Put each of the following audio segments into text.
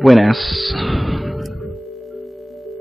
Buenas.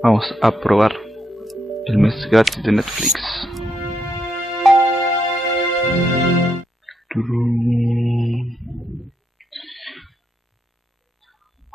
Vamos a probar el mes gratis de Netflix.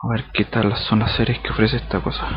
A ver qué tal son las series que ofrece esta cosa.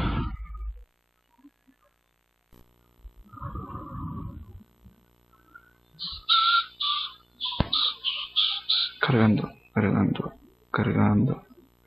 Cargando, cargando, cargando,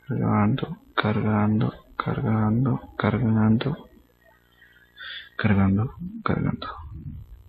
cargando, cargando, cargando, cargando, cargando, cargando.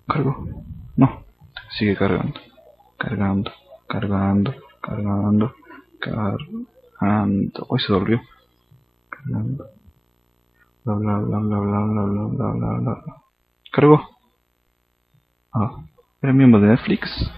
¿Cargo? No, sigue cargando, cargando, cargando, cargando, cargando. Hoy se volvió. Cargando. Bla bla bla bla bla bla bla bla bla bla. ¿Cargó? Ah, ¿eres miembro de Netflix?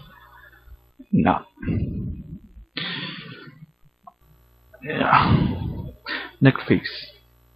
No. Ya. Netflix.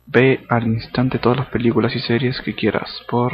Ve al instante todas las películas y series que quieras por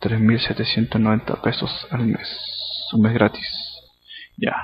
3.790 pesos al mes. Un mes gratis. Ya.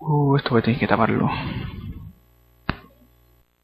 Uh, esto voy a tener que taparlo.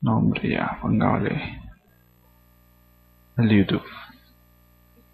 No, hombre, ya, pongámosle. El de YouTube.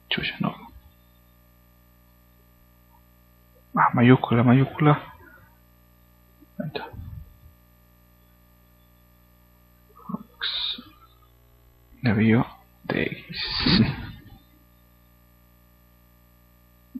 Chucha, no. Ah, mayúscula, mayúscula. Navío Days.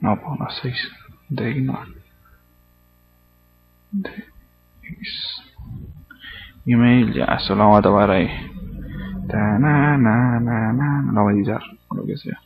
No, pues no 6. Day no. Days. Email, ya, eso lo vamos a tapar ahí. Ta na na lo voy a editar, o lo que sea.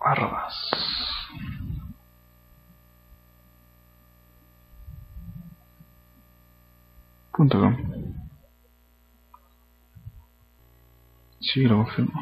Arrobas. Com. Sí, lo confirmo.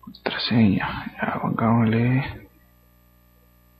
Contraseña. Ya, pongámosle.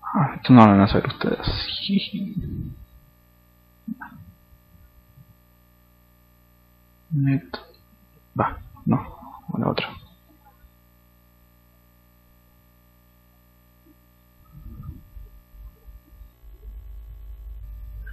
Ah, esto no lo van a saber ustedes. Net. Va, no. Una otra.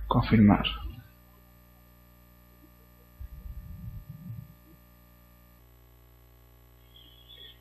Confirmar.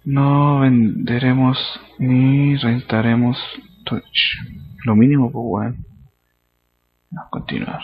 No venderemos ni rentaremos Twitch. Lo mínimo, pues bueno. No, continuar.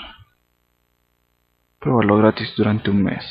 Probarlo gratis durante un mes.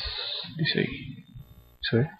Dice ahí. ¿Se ve?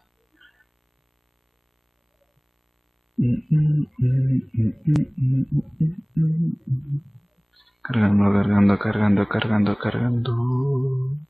Cargando, cargando, cargando, cargando, cargando.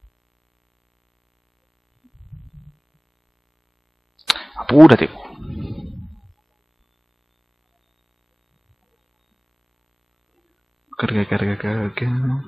Apúrate. po. Carga, carga, carga.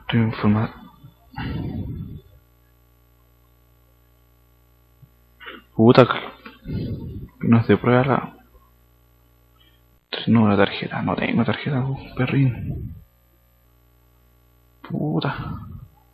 Estoy informado. Puta, que no es de prueba la... No, la tarjeta, no tengo tarjeta, po, perrín. Puta.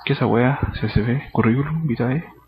¿Qué es esa wea? CSV, currículum, vitae.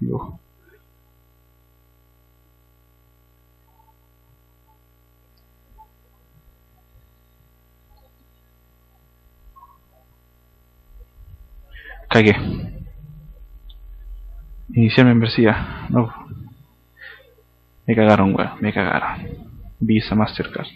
Digo. Cagué. Iniciar membresía. No. Me cagaron, weón. Me cagaron. Visa Mastercard.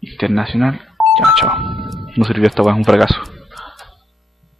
Internacional. Ya, chao. No sirvió esta weón, un fracaso.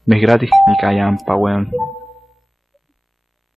No es gratis ni callampa, weón.